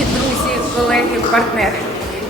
Дорогі друзі, колеги, партнери.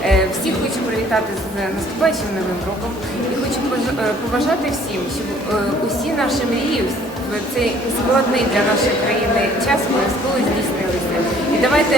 Е, Всіх хочу привітати з наступаючим новим роком і хочу е, побажати всім, щоб е, усі наші мрії в цей складний для нашої країни час обов'язково здійснилися. І давайте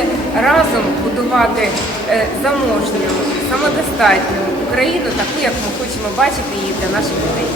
разом будувати заможню, самодостатню Україну, таку, як ми хочемо бачити її для наших дітей.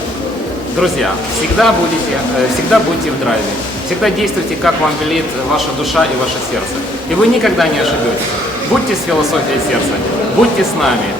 Друзья, всегда будете, э, всегда будьте в драйве. Всегда действуйте, как вам велит ваша душа и ваше сердце. И вы никогда не ошибетесь. Будьте с философией сердца. Будьте с нами.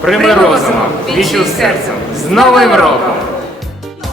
Прими розумом, серцем. серцем. З Новим роком!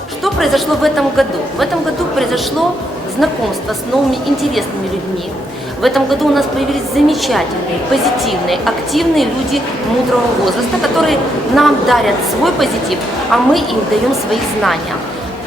Что произошло в этом году? В этом году произошло знакомство с новыми интересными людьми. В этом году у нас появились замечательные, позитивные, активные люди мудрого возраста, которые нам дарят свой позитив, а мы им даем свои знания.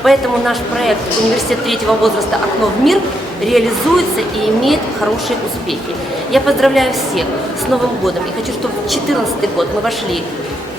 Поэтому наш проект «Университет третьего возраста. Окно в мир» реализуется и имеет хорошие успехи. Я поздравляю всех с Новым годом и хочу, чтобы в 2014 год мы вошли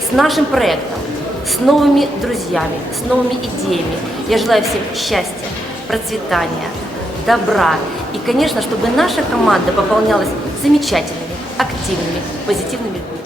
с нашим проектом, с новыми друзьями, с новыми идеями. Я желаю всем счастья, процветания, добра. И, конечно, чтобы наша команда пополнялась замечательными, активными, позитивными людьми.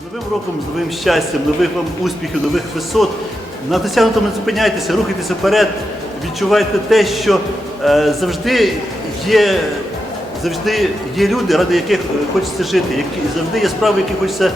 З Новим роком, з новим щастям, нових вам успіхів, нових висот. На досягнутому не зупиняйтеся, рухайтеся вперед, відчувайте те, що е, завжди є. Завжди є люди, ради яких е, хочеться жити, які завжди є справи, які хочеться е,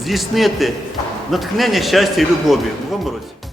здійснити. Натхнення, щастя і любові. В новому році.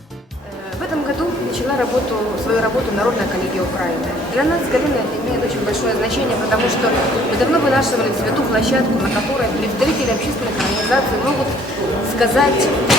Начала работу, свою работу Народная коллегия Украины. Для нас Галина это имеет очень большое значение, потому что мы давно вынашивали святу площадку, на которой представители общественных организаций могут сказать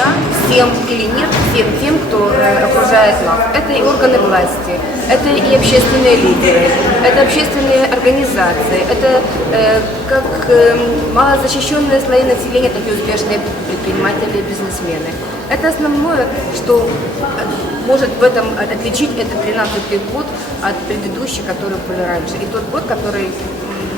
да, всем или нет, всем тем, кто э, окружает нас. Это и органы власти, это и общественные лидеры, это общественные организации, это э, как э, малозащищенные слои населения, так и успешные предприниматели и бизнесмены. Это основное, что э, может в этом отличить этот 13-й год от предыдущих, которые были раньше. И тот год, который,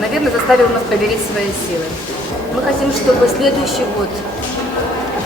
наверное, заставил нас проверить свои силы. Мы хотим, чтобы следующий год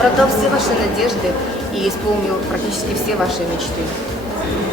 оправдал все ваши надежды и исполнил практически все ваши мечты.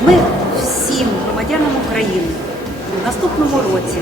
Ми всім громадянам України в наступному році,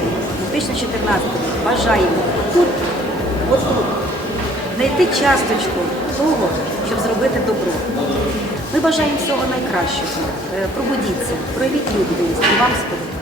2014 бажаємо тут, отут, знайти часточку того, щоб зробити добро. Ми бажаємо всього найкращого. Е, Пробудіться, проявіть людяність і вам сподобається.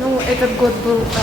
Ну, этот год был э,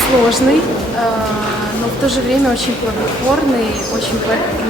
сложный, э, но в то же время очень плодотворный, очень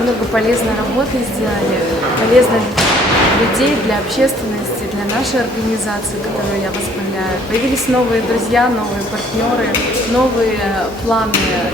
много полезной работы сделали, полезно людей, для общественности, для нашей организации, которую я возглавляю. Появились новые друзья, новые партнеры, новые планы,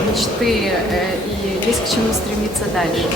мечты, э, и есть к чему стремиться дальше.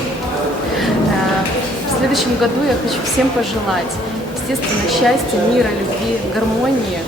Э, В следующем году я хочу всем пожелать, естественно, счастья, мира, любви, гармонии,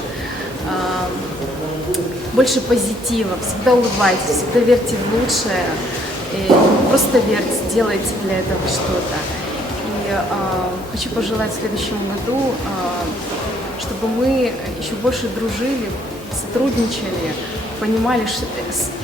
больше позитива, всегда улыбайтесь, всегда верьте в лучшее, и просто верьте, делайте для этого что-то. И а, хочу пожелать в следующем году, а, чтобы мы еще больше дружили, сотрудничали, понимали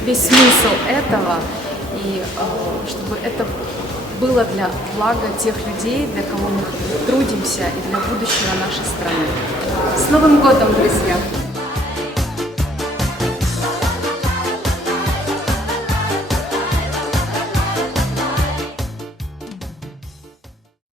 весь смысл этого, и а, чтобы это было для блага тех людей, для кого мы трудимся, и для будущего нашей страны. С Новым годом, друзья!